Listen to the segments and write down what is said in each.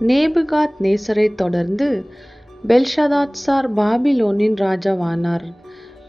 நேபுகாத் நேசரை தொடர்ந்து பெல்ஷாத்சார் பாபிலோனின் ராஜாவானார்.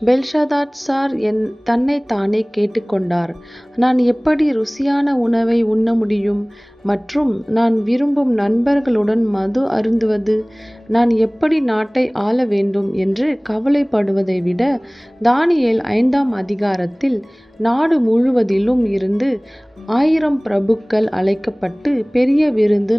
பெல்ஷாத்சார் என் தன்னை தானே கேட்டுக்கொண்டார். நான் எப்படி ருசியான உணவை உண்ண முடியும்? மற்றும் நான் விரும்பும் நண்பர்களுடன் மது அருந்துவது? நான் எப்படி நாட்டை ஆள வேண்டும் என்று கவலைப்படுவதை விட தானியல் ஐந்தாம் அதிகாரத்தில் நாடு முழுவதிலும் இருந்து ஆயிரம் பிரபுக்கள் அழைக்கப்பட்டு பெரிய விருந்து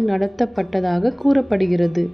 நடத்தப்பட்டதாக கூறப்படுகிறது.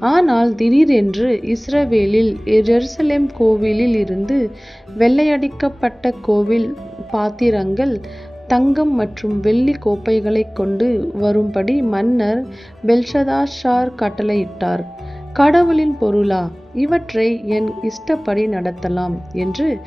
ஆனால் திடீரென்று இஸ்ரவேலில் ஜெருசலேம் கோவிலில் இருந்து வெள்ளையடிக்கப்பட்ட கோவில் பாத்திரங்கள் தங்கம் மற்றும் வெள்ளி கோப்பைகளை கொண்டு வரும்படி மன்னர் பெல்ஷதாஷார் கட்டளையிட்டார். கடவுளின் பொருளா? இவற்றை என் இஷ்டப்படி நடத்தலாம் என்று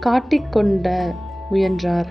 காட்டிக்கொண்ட முயன்றார்.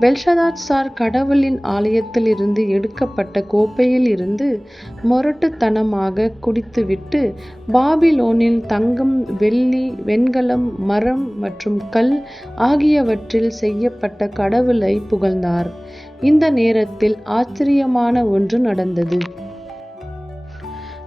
பெல்ஷதாத்சார் கடவுளின் ஆலயத்தில் இருந்து எடுக்கப்பட்ட கோப்பையில் இருந்து முரட்டுத்தனமாக குடித்துவிட்டு பாபிலோனில் தங்கம் வெள்ளி வெண்கலம் மரம் மற்றும் கல் ஆகியவற்றில் செய்யப்பட்ட கடவுளை புகழ்ந்தார். இந்த நேரத்தில் ஆச்சரியமான ஒன்று நடந்தது.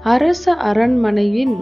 அரச அரண்மனையின்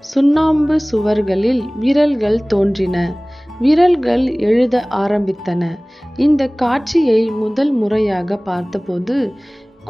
சுண்ணாம்பு சுவர்களில் விரல்கள் தோன்றின. விரல்கள் எழுத ஆரம்பித்தன. இந்த காட்சியை முதல் முறையாக பார்த்தபோது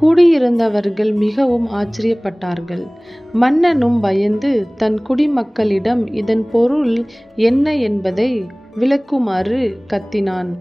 கூடியிருந்தவர்கள் மிகவும் ஆச்சரியப்பட்டார்கள். மன்னனும் பயந்து தன் குடிமக்களிடம் இதன் பொருள் என்ன என்பதை விளக்குமாறு கத்தினான்.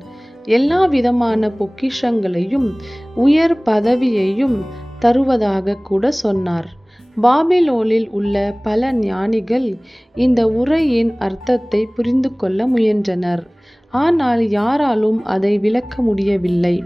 எல்லா விதமான பொக்கிஷங்களையும் உயர் பதவியையும் தருவதாக கூட சொன்னார். பாபிலோனில் உள்ள பல ஞானிகள் இந்த உரையின் அர்த்தத்தை புரிந்து கொள்ள முயன்றனர். ஆனால் யாராலும் அதை விளக்க முடியவில்லை.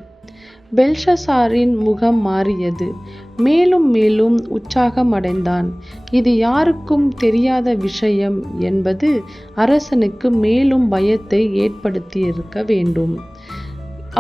பெல்ஷசாரின் முகம் மாறியது. மேலும் மேலும் உற்சாகமடைந்தான். இது யாருக்கும் தெரியாத விஷயம் என்பது அரசனுக்கு மேலும் பயத்தை ஏற்படுத்தியிருக்க வேண்டும்.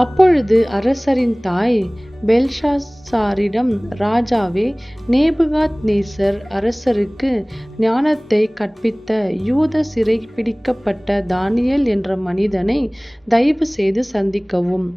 அப்பொழுது அரசரின் தாய் பெல்ஷாசாரிடம் ராஜாவே நேபுகாத் நேசர் அரசருக்கு ஞானத்தை கற்பித்த யூத சிறை பிடிக்கப்பட்ட தானியல் என்ற மனிதனை தயவு செய்து சந்திக்கவும்.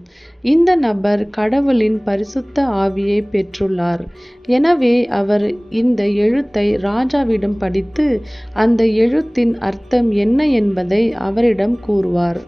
இந்த நபர் கடவுளின் பரிசுத்த ஆவியை பெற்றுள்ளார். எனவே அவர் இந்த எழுத்தை ராஜாவிடம் படித்து அந்த எழுத்தின் அர்த்தம் என்ன என்பதை அவரிடம் கூறுவார்.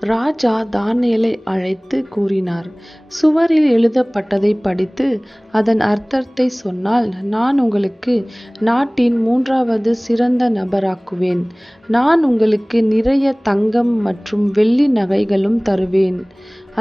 ராஜா தானியலை அழைத்து கூறினார். சுவரில் எழுதப்பட்டதை படித்து அதன் அர்த்தத்தை சொன்னால் நான் உங்களுக்கு நாட்டின் மூன்றாவது சிறந்த நபராக்குவேன். நான் உங்களுக்கு நிறைய தங்கம் மற்றும் வெள்ளி நகைகளும் தருவேன்.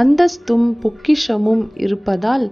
அந்தஸ்தும் பொக்கிஷமும் இருப்பதால்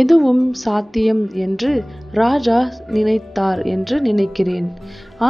எதுவும் சாத்தியம் என்று ராஜா நினைத்தார் என்று நினைக்கிறேன்.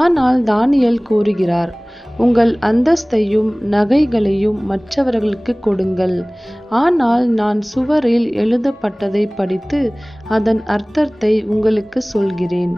ஆனால் தானியல் கூறுகிறார் உங்கள் அந்தஸ்தையும் நகைகளையும் மற்றவர்களுக்கு கொடுங்கள். ஆனால் நான் சுவரில் எழுதப்பட்டதை படித்து அதன் அர்த்தத்தை உங்களுக்கு சொல்கிறேன்.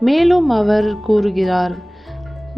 மேலும் அவர் கூறுகிறார்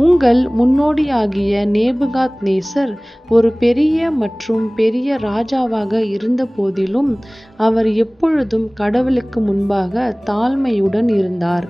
உங்கள் முன்னோடியாகிய நேபுகாத் நேசர் ஒரு பெரிய மற்றும் பெரிய ராஜாவாக இருந்த போதிலும் அவர் எப்பொழுதும் கடவுளுக்கு முன்பாக தாழ்மையுடன் இருந்தார்.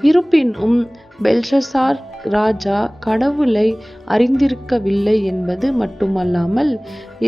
இருப்பினும் பெல்ஷசார் ராஜா கடவுளை அறிந்திருக்கவில்லை என்பது மட்டுமல்லாமல்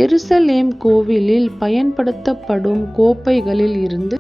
எருசலேம் கோவிலில் பயன்படுத்தப்படும் கோப்பைகளில் இருந்து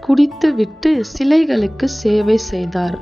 குடித்துவிட்டு சிலைகளுக்கு சேவை செய்தார்.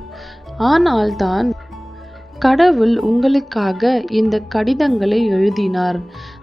ஆனால்தான் கடவுள் உங்களுக்காக இந்த கடிதங்களை எழுதினார்.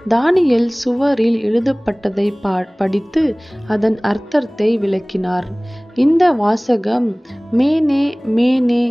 தானியல் சுவரில் எழுதப்பட்டதை பா படித்து அதன் அர்த்தத்தை விளக்கினார். இந்த வாசகம் மேனே மேனே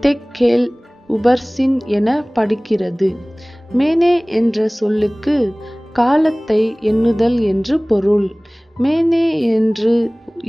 தெக்கேல் உபர்சின் என படிக்கிறது. மேனே என்ற சொல்லுக்கு காலத்தை எண்ணுதல் என்று பொருள். மேனே என்று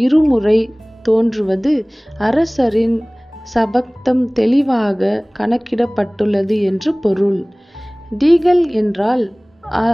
இருமுறை தோன்றுவது அரசரின் சபக்தம் தெளிவாக கணக்கிடப்பட்டுள்ளது என்று பொருள். டீகல் என்றால்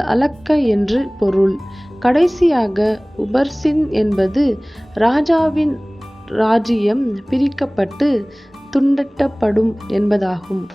அலக்க என்று பொருள். கடைசியாக உபர்சின் என்பது ராஜாவின் ராஜ்யம் பிரிக்கப்பட்டு துண்டட்டப்படும் என்பதாகும்.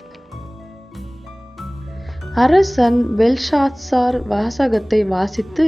அரசன் பெல்ஷாத்சார் வாசகத்தை வாசித்து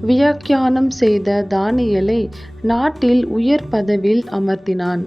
வியாக்கியானம் செய்த தானியலை நாட்டில் உயர் பதவியில் அமர்த்தினான்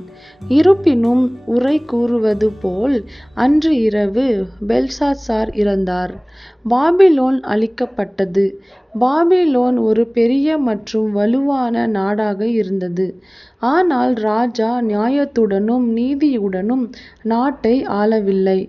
இருப்பினும் உரை கூறுவது போல் அன்று இரவு பெல்சாத்சார் இறந்தார் பாபிலோன் அழிக்கப்பட்டது பாபிலோன் ஒரு பெரிய மற்றும் வலுவான நாடாக இருந்தது. ஆனால் ராஜா நியாயத்துடனும் நீதியுடனும் நாட்டை ஆளவில்லை.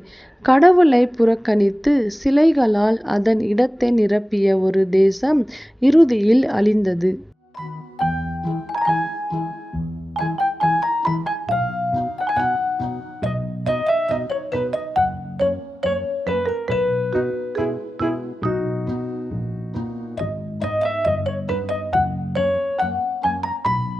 கடவுளைப் புறக்கணித்து சிலைகளால் அதன் இடத்தை நிரப்பிய ஒரு தேசம் இறுதியில் அழிந்தது.